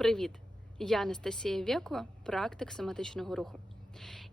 Привіт! Я Анастасія Вєко, практик соматичного руху.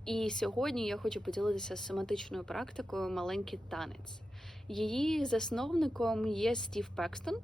І сьогодні я хочу поділитися соматичною практикою маленький танець. Її засновником є Стів Пекстон.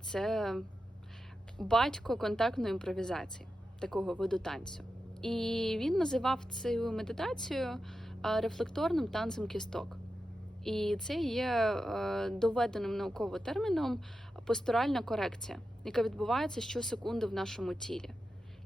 Це батько контактної імпровізації, такого виду танцю. І він називав цю медитацію рефлекторним танцем кісток. І це є доведеним науково терміном постуральна корекція, яка відбувається щосекунди в нашому тілі.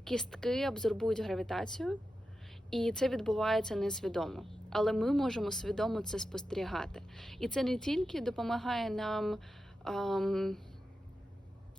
Кістки абсорбують гравітацію, і це відбувається несвідомо. Але ми можемо свідомо це спостерігати. І це не тільки допомагає нам ем,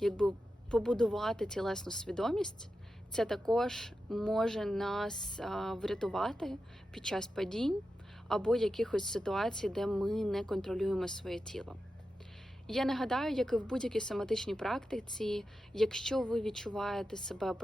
якби побудувати тілесну свідомість, це також може нас а, врятувати під час падінь або якихось ситуацій, де ми не контролюємо своє тіло. Я нагадаю, як і в будь-якій соматичній практиці, якщо ви відчуваєте себе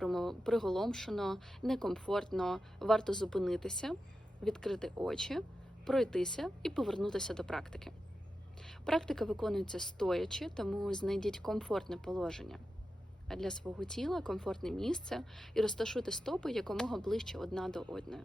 приголомшено, некомфортно, варто зупинитися, відкрити очі, пройтися і повернутися до практики. Практика виконується стоячи, тому знайдіть комфортне положення для свого тіла, комфортне місце і розташуйте стопи якомога ближче одна до одної.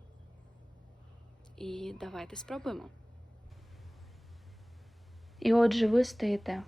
І давайте спробуємо. І отже, ви стоїте.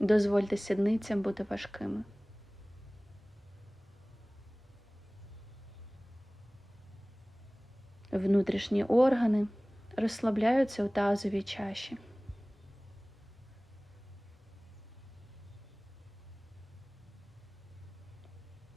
Дозвольте сідницям бути важкими. Внутрішні органи розслабляються у тазовій чаші.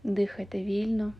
Дихайте вільно.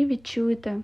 І відчуйте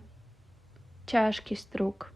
тяжкість рук.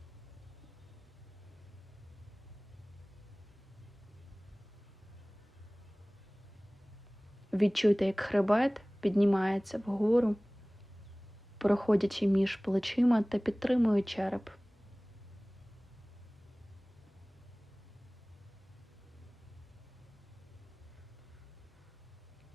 Відчуйте, як хребет піднімається вгору, проходячи між плечима та підтримує череп.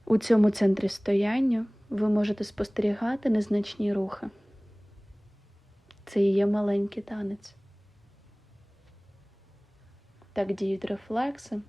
У цьому центрі стояння ви можете спостерігати незначні рухи. Це і є маленький танець. Так діють рефлекси,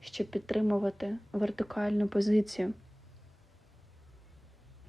щоб підтримувати вертикальну позицію,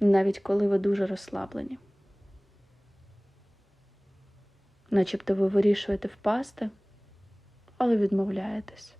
навіть коли ви дуже розслаблені. Начебто ви вирішуєте впасти, але відмовляєтесь.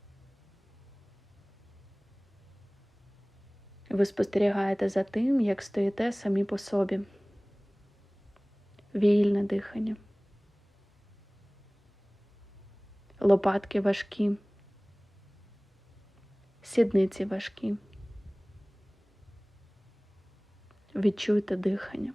Ви спостерігаєте за тим, як стоїте самі по собі. Вільне дихання. Лопатки важкі. Сідниці важкі. Відчуйте дихання.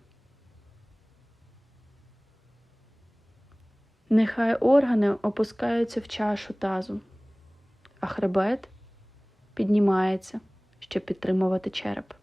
Нехай органи опускаються в чашу тазу, а хребет піднімається щоб підтримувати череп.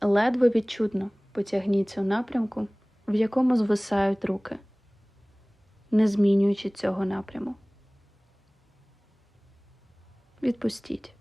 Ледве відчутно потягніться у напрямку, в якому звисають руки, не змінюючи цього напряму. Відпустіть.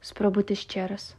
Спробуйте ще раз.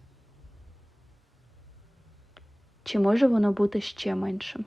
Чи може воно бути ще меншим?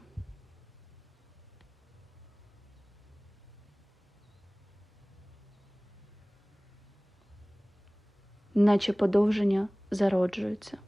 Наче подовження зароджуються.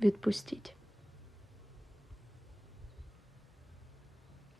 Відпустіть.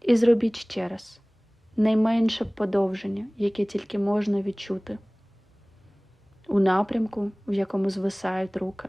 І зробіть ще раз найменше подовження, яке тільки можна відчути, у напрямку, в якому звисають руки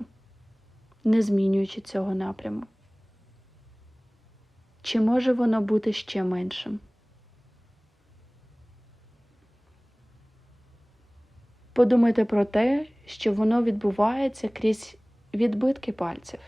не змінюючи цього напряму. Чи може воно бути ще меншим? Подумайте про те, що воно відбувається крізь відбитки пальців,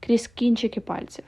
крізь кінчики пальців.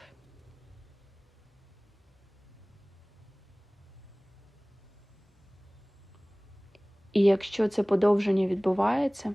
І якщо це подовження відбувається,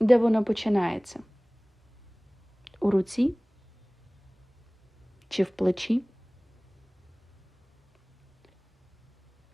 де воно починається? У руці чи в плечі.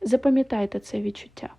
Запам'ятайте це відчуття.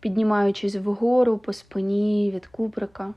Піднімаючись вгору по спині від куприка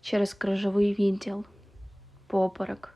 через крижовий відділ, поперек,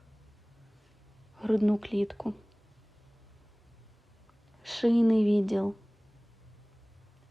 грудну клітку, шийний відділ,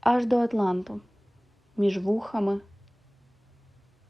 аж до атланту, між вухами.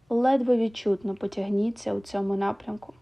Ледве відчутно потягніться у цьому напрямку.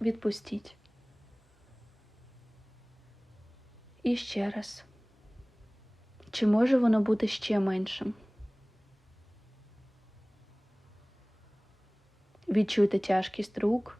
Відпустіть. І ще раз. Чи може воно бути ще меншим? Відчуйте тяжкість рук.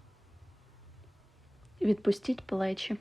Відпустіть плечі.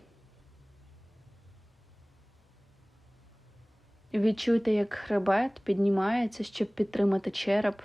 Відчуйте, як хребет піднімається, щоб підтримати череп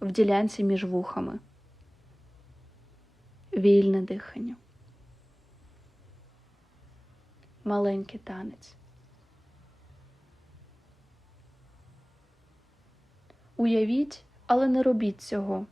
в ділянці між вухами. Вільне дихання. Маленький танець. Уявіть, але не робіть цього.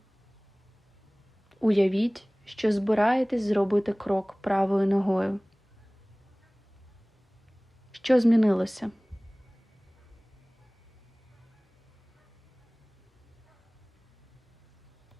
Уявіть, що збираєтесь зробити крок правою ногою. Що змінилося?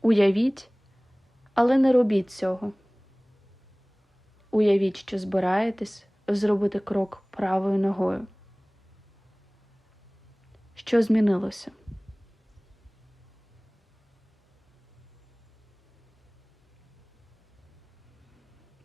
Уявіть, але не робіть цього. Уявіть, що збираєтесь зробити крок правою ногою. Що змінилося?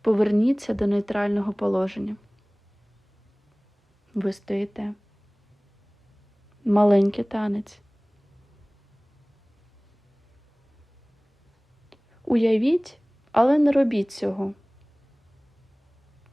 Поверніться до нейтрального положення. Ви стоїте. Маленький танець. Уявіть, але не робіть цього.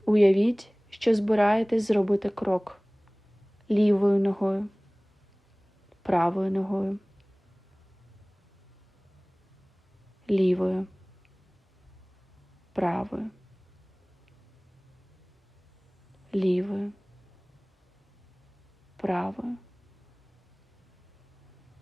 Уявіть, що збираєтесь зробити крок лівою ногою, правою ногою, лівою, правою, лівою, правою.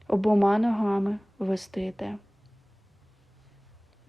Обома ногами ви стоїте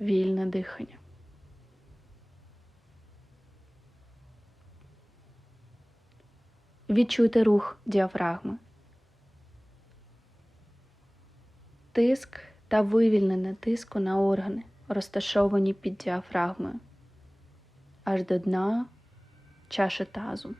вільне дихання. Відчуйте рух діафрагми. Тиск та вивільнене тиску на органи, розташовані під діафрагмою, аж до дна чаші тазу.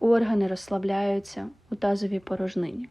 Органи розслабляються у тазовій порожнині.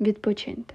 Відпочиньте.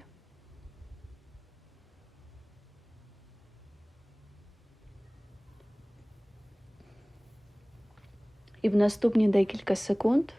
І в наступні декілька секунд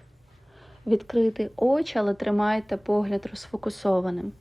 відкрити очі, але тримайте погляд розфокусованим.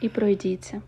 І пройдіться,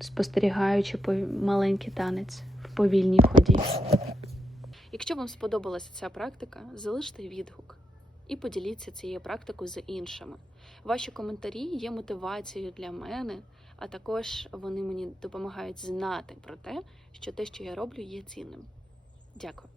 спостерігаючи маленький танець в повільній ході. Якщо вам сподобалася ця практика, залиште відгук і поділіться цією практикою з іншими. Ваші коментарі є мотивацією для мене, а також вони мені допомагають знати про те, що те, що я роблю, є цінним. Дякую.